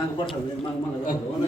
माग बसवले माग माग हो हो ना.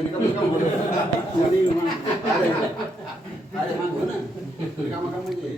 रिकामं काम म्हणजे?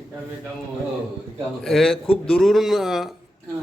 खूप दुरून हां.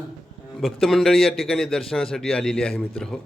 भक्तमंडळी या ठिकाणी दर्शनासाठी आलेली आहे मित्र हो.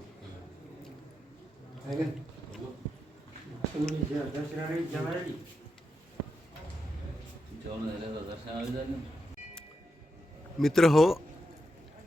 मित्र हो.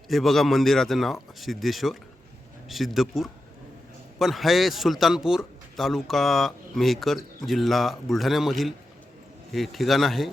हे बघा मंदिराचं नाव सिद्धेश्वर सिद्धपूर. पण हे सुलतानपूर तालुका मेहकर जिल्हा बुलढाण्यामधील हे ठिकाण आहे.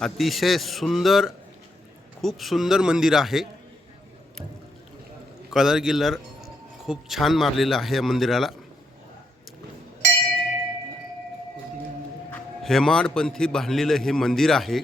अतिशय सुंदर खूप सुंदर मंदिर आहे. कलर गिलर खूप छान मारलेलं आहे या मंदिराला. हेमाडपंथी बांधलेलं हे मंदिर आहे.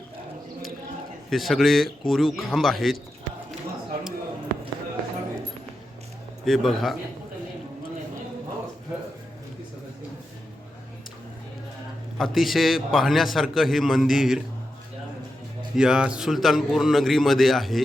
हे सगळे कोरीव खांब आहेत. हे बघा. अतिशय पाहण्यासारखं हे मंदिर या सुलतानपूर नगरीमध्ये आहे.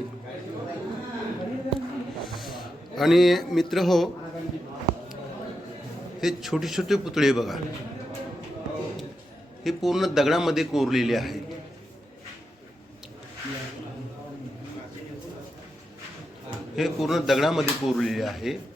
आणि मित्र हो हे छोटे छोटे पुतळे बघा. हे पूर्ण दगडामध्ये कोरलेले आहेत. हे पूर्ण दगडामध्ये कोरलेले आहे.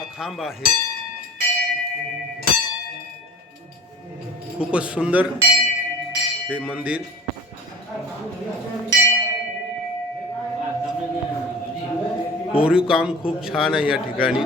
हा खांब आहे. खूपच सुंदर हे मंदिर. कोरीव काम खूप छान आहे या ठिकाणी.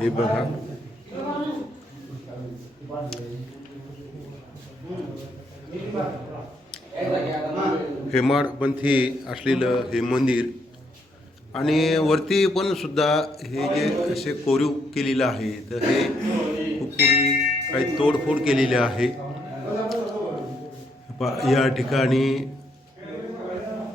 हे बघा. हेमाडपंथी असलेलं हे मंदिर. आणि वरती पण सुद्धा हे जे असे कोरीव केलेलं आहे तर हे खूप पूर्वी काही तोडफोड केलेली आहे. या ठिकाणी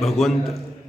भगवंत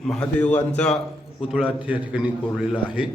महादेवांचा पुतळा त्या ठिकाणी कोरलेला आहे.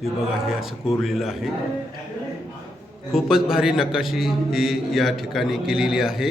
हे बघा हे असं कोरलेलं आहे. खूपच भारी नकाशी ही या ठिकाणी केलेली आहे.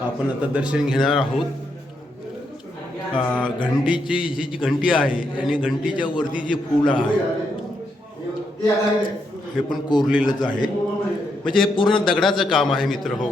आपण आता दर्शन घेणार आहोत. घंटीची ही जी घंटी आहे आणि घंटीच्या वरती जी फुलं आहे हे पण कोरलेलंच आहे. म्हणजे हे पूर्ण दगडाचं काम आहे मित्र हो.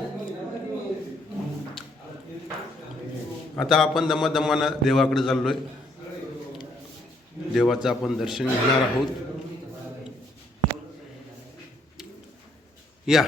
आता आपण दमादमानं देवाकडे आहे देवाचं आपण दर्शन घेणार आहोत. या.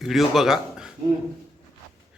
व्हिडिओ बघा.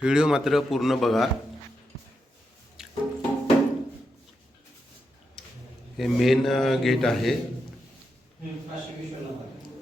व्हिडिओ मात्र पूर्ण बघा. हे मेन गेट आहे.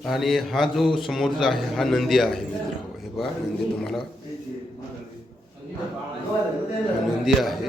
आणि हा जो समोरचा आहे हा नंदी आहे मित्र. हे बघा नंदी तुम्हाला. नंदी आहे.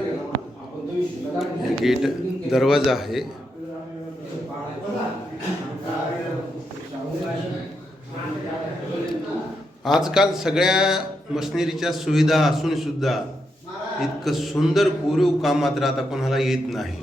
हे गेट दरवाजा आहे. आजकाल सगळ्या मशिनरीच्या सुविधा असून सुद्धा इतकं सुंदर कोरीव काम मात्र आता कोणाला येत नाही.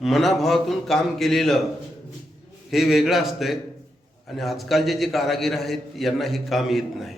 मनाभावातून काम केलेलं हे वेगळं असतंय आणि आजकालचे जे कारागीर आहेत यांना हे काम येत नाही.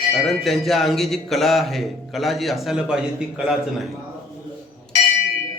कारण त्यांच्या अंगी जी कला आहे कला जी असायला पाहिजे ती कलाच नाही.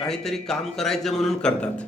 काहीतरी काम करायचं म्हणून करतात.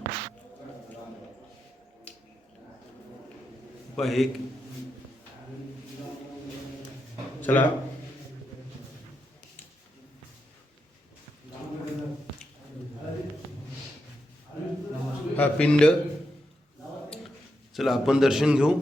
पाहे चला. हा पिंड. चला आपण दर्शन घेऊ.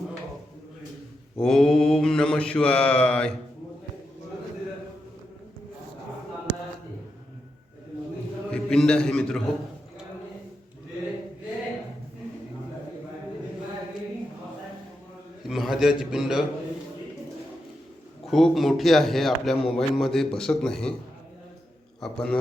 ओम नम शिवाय. हे पिंड आहे मित्र हो. ही महादेवाची पिंड खूप मोठी आहे आपल्या मोबाईलमध्ये बसत नाही. आपण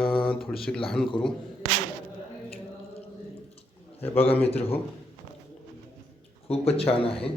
थोडीशी लहान करू. हे बघा मित्र हो. खूपच छान आहे.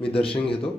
मी दर्शन घेतो.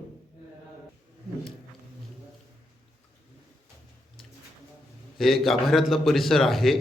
हे गाभाऱ्यातला परिसर आहे.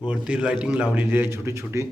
वरती लायटिंग लावलेली आहे छोटी छोटी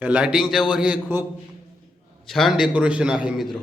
या लायटिंगच्या वर हे खूप छान डेकोरेशन आहे मित्र.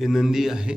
हे नंदी आहे.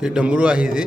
हे डमरू आहे ते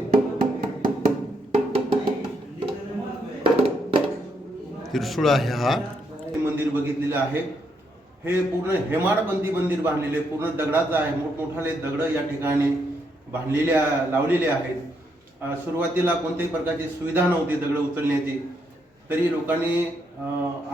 त्रिशूळ आहे हा. मंदिर बघितलेलं आहे. हे पूर्ण हेमाडपंथी मंदिर बांधलेले पूर्ण दगडाचं आहे. मोठमोठाले दगड या ठिकाणी बांधलेले लावलेले आहेत. सुरुवातीला कोणत्याही प्रकारची सुविधा नव्हती दगड उचलण्याची. तरी लोकांनी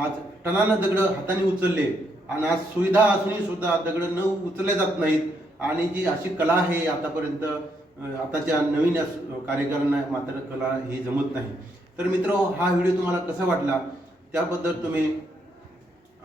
आज टनानं दगड हाताने उचलले. आणि आज सुविधा असूनही सुद्धा दगड न उचलले जात नाहीत. आणि जी अशी कला आहे आतापर्यंत आताच्या नवीन अस- मात्र कला ही जमत नाही. तर मित्र हा व्हिडिओ तुम्हाला कसा वाटला? त्याबद्दल तुम्ही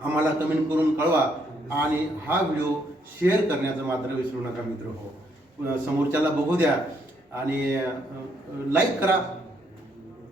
आम्हाला कमेंट करून कळवा आणि हा व्हिडिओ शेअर करण्याचं मात्र विसरू नका मित्र हो. समोरच्याला बघू द्या आणि लाईक करा.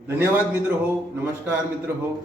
धन्यवाद मित्र हो. नमस्कार मित्र हो.